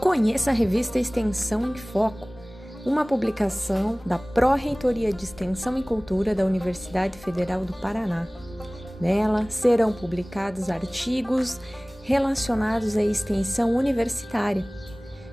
Conheça a revista Extensão em Foco, uma publicação da Pró-Reitoria de Extensão e Cultura da Universidade Federal do Paraná. Nela serão publicados artigos relacionados à extensão universitária.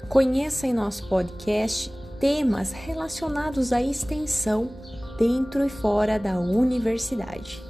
Conheça em nosso podcast temas relacionados à extensão dentro e fora da universidade.